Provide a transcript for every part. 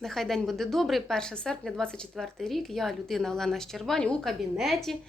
Нехай день буде добрий. 1 серпня, 24 рік. Я людина Олена Щербань у кабінеті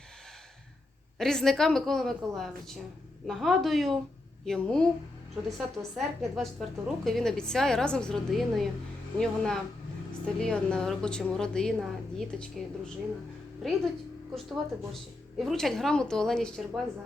різника Миколи Миколайовича. Нагадую йому, що 10 серпня 24 року він обіцяє разом з родиною. У нього на столі на робочому родина, діточки, дружина. Прийдуть куштувати борщі і вручать грамоту Олені Щербань за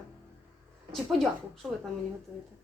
чи подяку. Що ви там мені готуєте?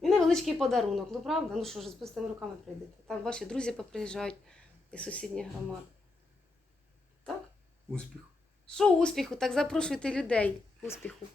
І невеличкий подарунок. Ну правда, ну що ж, з пустими руками прийдете. Там ваші друзі поприїжджають із сусідніх громад. Так? Успіху. Що успіху? Так запрошуйте людей. Успіху.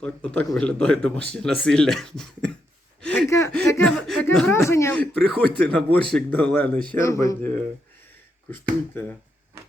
Так, отак виглядає домашнє насилля. Таке, таке, таке враження. Приходьте на борщик до Олени Щербань, е, куштуйте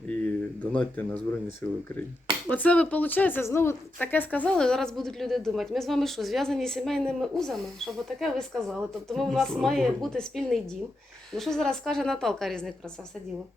і донатьте на Збройні Сили України. Оце ви, виходить, знову таке сказали, зараз будуть люди думати. Ми з вами що, зв'язані сімейними узами, щоб таке ви сказали. Тобто ми, у Ну, нас має бути спільний дім. Ну що зараз скаже Наталка Різник про це все діло?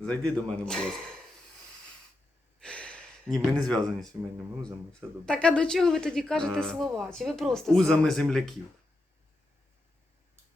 Зайди до мене, будь ласка. Ні, ми не зв'язані сімейними узами, все добре. Так а до чого ви тоді кажете Е, слова? Чи ви просто Узами земляків.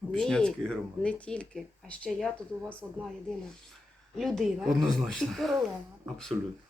Ні, Пішняцької громади. не тільки, а ще я тут у вас одна єдина людина. Однозначно. І королева. Абсолютно.